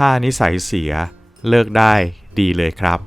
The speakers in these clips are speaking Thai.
5นิสัยเสียเลิกได้ดีเลยครับ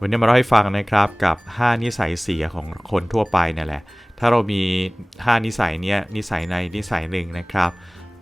วันนี้มาเล่าให้ฟังนะครับกับ 5 นิสัยเสียของคนทั่วไปนั่แหละ ถ้าเรามี 5 นิสัยเนี้ยนิสัยในนิสัยหนึ่งนะครับ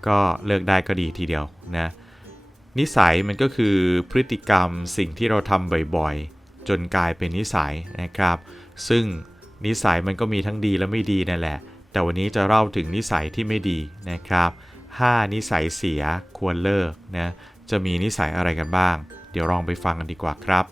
ก็เลิกได้ก็ดีทีเดียวนะนิสัยมันก็คือพฤติกรรมสิ่งที่เราทำบ่อยๆ จนกลายเป็นนิสัยนะครับ ซึ่งนิสัยมันก็มีทั้งดีและไม่ดีนั่นแหละ แต่วันนี้จะเล่าถึงนิสัยที่ไม่ดีนะครับ 5 นิสัยเสียควรเลิกนะ จะมีนิสัยอะไรกันบ้าง เดี๋ยวลองไปฟังกันดีกว่าครับ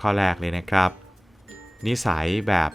ข้อแรกเลยนะครับ นิสัยแบบ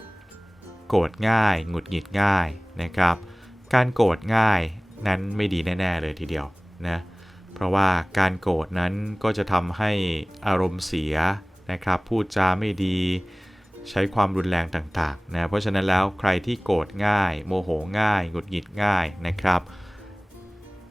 โกรธง่าย หงุดหงิดง่ายนะครับ การโกรธง่ายนั้นไม่ดีแน่ๆเลยทีเดียวนะเพราะว่าการโกรธนั้นก็จะทำให้อารมณ์เสียนะครับ พูดจาไม่ดีใช้ความรุนแรงต่างๆนะเพราะฉะนั้นแล้วใครที่โกรธง่าย โมโหง่าย หงุดหงิดง่ายนะครับ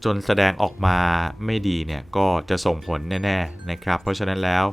จนแสดงออกมาไม่ดีเนี่ยก็จะส่งผลแน่ๆนะครับ เพราะฉะนั้นแล้ว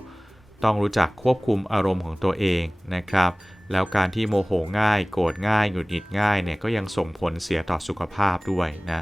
ต้องรู้จักควบคุมอารมณ์ของตัวเองนะครับ แล้วการที่โมโหง่าย โกรธง่ายหงุดหงิดง่ายเนี่ยก็ยังส่งผลเสียต่อสุขภาพด้วยนะ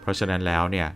เพราะฉะนั้นแล้วเนี่ย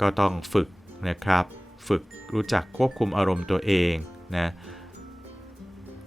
ก็ต้องฝึกนะครับ ฝึกรู้จักควบคุมอารมณ์ตัวเองนะ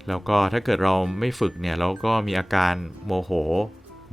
แล้วก็ถ้าเกิดเราไม่ฝึกเนี่ยเราก็มีอาการโมโห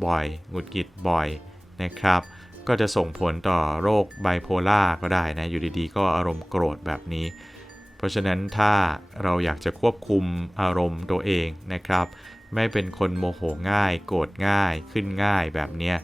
บ่อยหงุดหงิดบ่อยนะครับ ก็จะส่งผลต่อโรคไบโพล่าก็ได้นะ อยู่ดีๆ ก็อารมณ์โกรธแบบนี้ เพราะฉะนั้นถ้าเราอยากจะควบคุมอารมณ์ตัวเองนะครับ ไม่เป็นคนโมโหง่าย โกรธง่ายขึ้นง่ายแบบนี้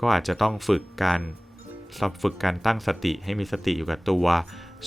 ก็อาจจะต้องฝึกการฝึกการตั้งสติให้มีสติอยู่กับตัว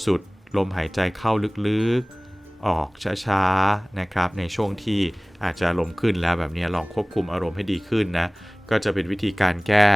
สุดลมหายใจเข้าลึกๆ ออกช้าๆนะครับในช่วงที่อาจจะลมขึ้นแล้วแบบนี้ลองควบคุมอารมณ์ให้ดีขึ้นนะก็จะเป็นวิธีการแก้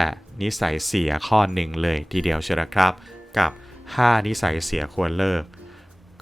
นิสัยเสียข้อหนึ่งเลยทีเดียวเชียวนะครับ กับ 5 นิสัยเสียควรเลิก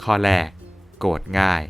ข้อแรกโกรธง่าย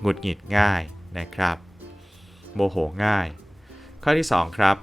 หงุดหงิดง่ายนะครับ โมโหง่าย ข้อที่ 2 ครับ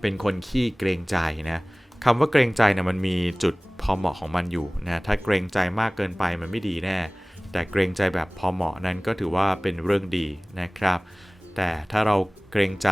เป็นคนขี้เกรงใจนะคำว่าเกรงใจนะมันมีจุดพอเหมาะของมันอยู่นะถ้าเกรงใจมากเกินไปมันไม่ดีแน่ แต่เกรงใจแบบพอเหมาะนั้นก็ถือว่าเป็นเรื่องดีนะครับ แต่ถ้าเราเกรงใจ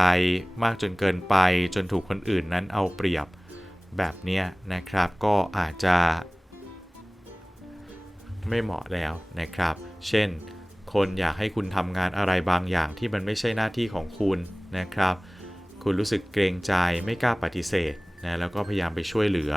มากจนเกินไปจนถูกคนอื่นนั้นเอาเปรียบแบบนี้นะครับ ก็อาจจะไม่เหมาะแล้วนะครับ เช่น คนอยากให้คุณทำงานอะไรบางอย่างที่มันไม่ใช่หน้าที่ของคุณนะครับ คุณรู้สึกเกรงใจไม่กล้าปฏิเสธนะแล้วก็พยายามไปช่วยเหลือ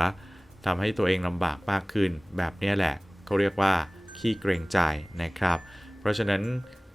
ทำให้ตัวเองลำบากมากขึ้น แบบนี้แหละเขาเรียกว่า ขี้เกรงใจนะครับ เพราะฉะนั้น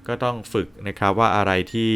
ก็ต้องฝึกนะครับว่าอะไรที่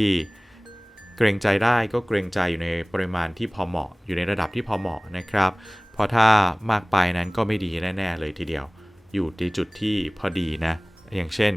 เกรงใจได้ก็เกรงใจอยู่ในปริมาณที่พอเหมาะ อยู่ในระดับที่พอเหมาะนะครับ เพราะถ้ามากไปนั้นก็ไม่ดีแน่ๆเลยทีเดียว อยู่ในจุดที่พอดีนะ อย่างเช่น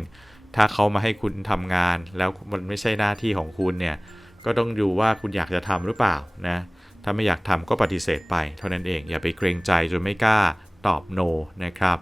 ถ้าเขามาให้คุณทำงานแล้วมันไม่ใช่หน้าที่ของคุณเนี่ยก็ต้องดูว่าคุณอยากจะทำหรือเปล่านะถ้าไม่อยากทำก็ปฏิเสธไป เท่านั้นเองอย่าไปเกรงใจจนไม่กล้าตอบ no นะครับ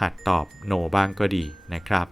หัดตอบโ no บ้างก็ดีนะครับ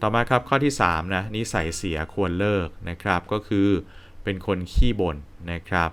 ต่อมาครับข้อที่3นะนิสัยเสียควรเลิกนะครับ ก็คือเป็นคนขี้บ่นนะครับ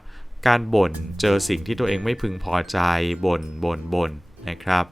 การบ่นเจอสิ่งที่ตัวเองไม่พึงพอใจบ่นบ่นบ่นนะครับ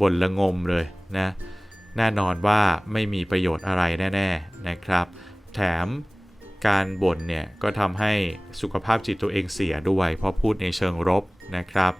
บ่นละงมเลยนะแน่นอนว่าไม่มีประโยชน์อะไรแน่ๆนะครับ แถมการบ่นเนี่ยก็ทำให้สุขภาพจิตตัวเองเสียด้วย เพราะพูดในเชิงรบนะครับ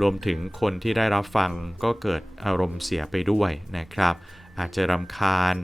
รวมถึงคนที่ได้รับฟังก็เกิดอารมณ์เสียไปด้วยนะครับ อาจจะรำคาญ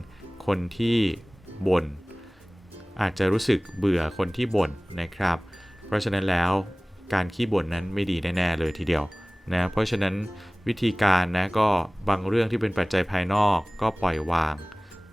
คนที่บ่นอาจจะรู้สึกเบื่อคนที่บ่นนะครับ เพราะฉะนั้นแล้วการขี้บ่นนั้นไม่ดีแน่ๆเลยทีเดียวนะเพราะฉะนั้นวิธีการนะก็บางเรื่องที่เป็นปัจจัยภายนอกก็ปล่อยวาง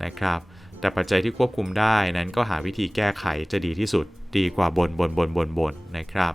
นะครับ แต่ปัจจัยที่ควบคุมได้นั้นก็หาวิธีแก้ไขจะดีที่สุดดีกว่าบนบนบนบนบนนะครับ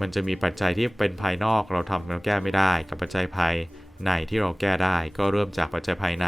มันจะมีปัจจัยที่เป็นภายนอกเราทำเราแก้ไม่ได้ กับปัจจัยภายในที่เราแก้ได้ ก็เริ่มจากปัจจัยภายใน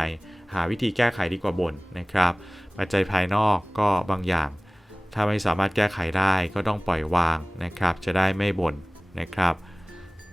หาวิธีแก้ไขดีกว่าบนนะครับ ปัจจัยภายนอกก็บางอย่าง ถ้าไม่สามารถแก้ไขได้ก็ต้องปล่อยวางนะครับ จะได้ไม่บ่นนะครับ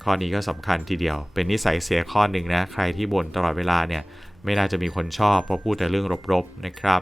ข้อนี้ก็สำคัญทีเดียว เป็นนิสัยเสียข้อหนึ่งนะ ใครที่บ่นตลอดเวลาเนี่ยไม่น่าจะมีคนชอบเพราะพูดแต่เรื่องรบๆนะครับ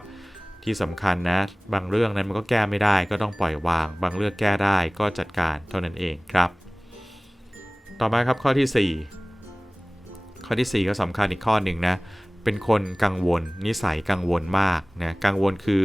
ที่สำคัญนะ บางเรื่องนั้นมันก็แก้ไม่ได้ ก็ต้องปล่อยวาง บางเรื่องแก้ได้ก็จัดการเท่านั้นเองครับ ต่อมาครับข้อที่ 4 ข้อที่ 4 ก็สำคัญอีกข้อหนึ่งนะ เป็นคนกังวล นิสัยกังวลมากนะ กังวลคือ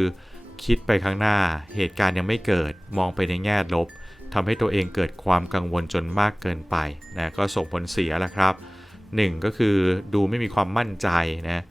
คิดไปข้างหน้า เหตุการณ์ยังไม่เกิด มองไปในแง่ลบทำให้ตัวเองเกิดความกังวลจนมากเกินไปนะ ก็ส่งผลเสียแล้วครับ 1 ก็คือดูไม่มีความมั่นใจนะ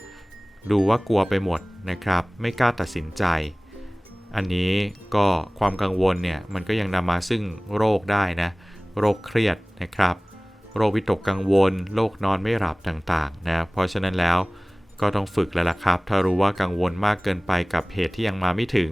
ดูว่ากลัวไปหมดนะครับ ไม่กล้าตัดสินใจ อันนี้ก็ความกังวลเนี่ยมันก็ยังนำมาซึ่งโรคได้นะ โรคเครียดนะครับ โรควิตกกังวล โรคนอนไม่หลับต่างๆนะ เพราะฉะนั้นแล้วก็ต้องฝึกแล้วล่ะครับ ถ้ารู้ว่ากังวลมากเกินไปกับเหตุที่ยังมาไม่ถึง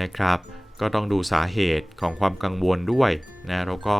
นะครับ ก็ต้องดูสาเหตุของความกังวลด้วยนะแล้วก็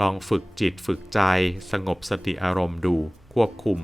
ลองฝึกจิตฝึกใจ สงบสติอารมณ์ดูควบคุม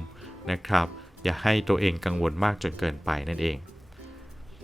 นะครับ อย่าให้ตัวเองกังวลมากจนเกินไปนั่นเอง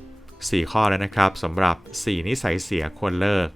4 ข้อแล้วนะครับสำหรับ 4 นิสัยเสียควรเลิก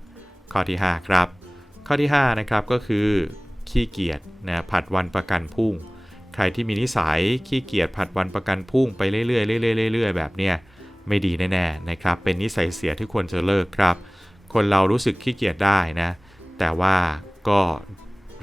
ข้อที่ 5 ครับ ข้อที่ 5 นะครับก็คือขี้เกียจนะผัดวันประกันพรุ่ง ใครที่มีนิสัยขี้เกียจผัดวันประกันพรุ่งไปเรื่อยๆเรื่อยๆเรื่อยๆแบบเนี้ยไม่ดีแน่ๆนะครับ เป็นนิสัยเสียที่ควรจะเลิกครับ คนเรารู้สึกขี้เกียจได้นะ แต่ว่าก็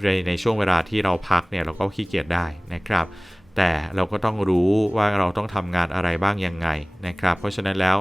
ในในช่วงเวลาที่เราพักเนี่ยเราก็ขี้เกียจได้นะครับ แต่เราก็ต้องรู้ว่าเราต้องทำงานอะไรบ้างยังไงนะครับ เพราะฉะนั้นแล้ว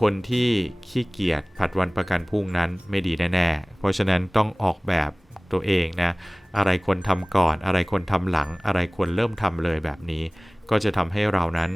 คนที่ขี้เกียจผัดวันประกันพรุ่งนั้นไม่ดีแน่ๆ เพราะฉะนั้นต้องออกแบบตัวเองนะ อะไรควรทำก่อน อะไรควรทำหลัง อะไรควรเริ่มทำเลยแบบนี้ ก็จะทำให้เรานั้น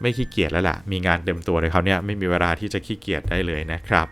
ไม่ขี้เกียจแล้วล่ะ มีงานเต็มตัวเลยเขาเนี่ยไม่มีเวลาที่จะขี้เกียจได้เลยนะครับ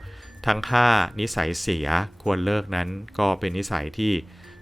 ทั้ง 5 นิสัยเสียควรเลิกนั้นก็เป็นนิสัยที่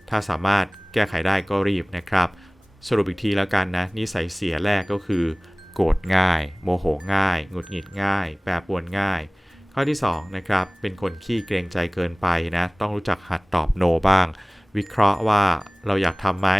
ถ้าสามารถแก้ไขได้ก็รีบนะครับ สรุปอีกทีแล้วกันนะนิสัยเสียแรกก็คือ โกรธง่าย โมโหง่ายหงุดหงิดง่าย แปรปรวนง่าย ข้อที่2นะครับเป็นคนขี้เกรงใจเกินไปนะต้องรู้จักหัดตอบโนบ้าง วิเคราะห์ว่าเราอยากทำไหม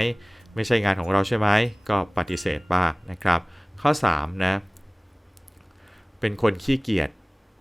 ไม่ใช่งานของเราใช่ไหมก็ปฏิเสธบ้างนะครับ ข้อ3นะเป็นคนขี้เกียจ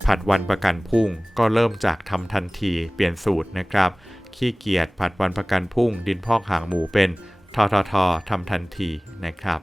ผัดวันประกันพรุ่ง ก็เริ่มจากทำทันทีเปลี่ยนสูตรนะครับขี้เกียจผัดวันประกันพรุ่ง ดินพอกหางหมูเป็น ททททำทันทีนะครับ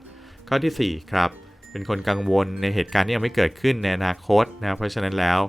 ข้อทีสี่ 4 ครับ เป็นคนกังวลในเหตุการณ์ที่ยังไม่เกิดขึ้นในอนาคตนะเพราะฉะนั้นแล้ว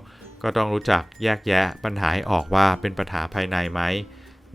ก็ต้องรู้จักแยกแยะปัญหาให้ออกว่าเป็นปัญหาภายในไหม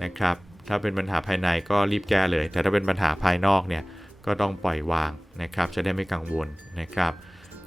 นะครับ ถ้าเป็นปัญหาภายในก็รีบแก้เลย แต่ถ้าเป็นปัญหาภายนอกเนี่ยก็ต้องปล่อยวางนะครับ จะได้ไม่กังวลนะครับ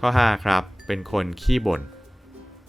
ข้อ 5 ครับ เป็นคนขี้บ่น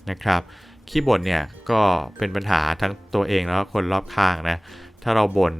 นะครับ ขี้บ่นเนี่ยก็เป็นปัญหาทั้งตัวเองแล้วก็คนรอบข้างนะ ถ้าเราบ่น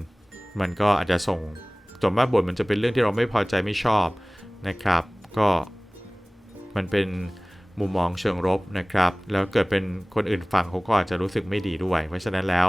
มันก็อาจจะส่ง ส่วนมากบ่นมันจะเป็นเรื่องที่เราไม่พอใจไม่ชอบนะครับ ก็มันเป็นมุมมองเชิงลบนะครับ แล้วเกิดเป็นคนอื่นฟังเขาก็อาจจะรู้สึกไม่ดีด้วย เพราะฉะนั้นแล้ว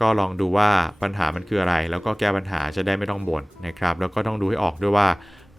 ก็ลองดูว่าปัญหามันคืออะไร แล้วก็แก้ปัญหาจะได้ไม่ต้องบ่นนะครับ แล้วก็ต้องดูให้ออกด้วยว่า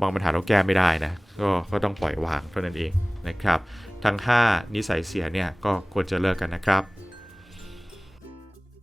บางปัญหาเราแก้ไม่ได้นะก็ก็ต้องปล่อยวางเท่านั้นเองนะครับ ทั้ง 5 นิสัยเสียเนี่ยก็ควรจะเลิกกันนะครับ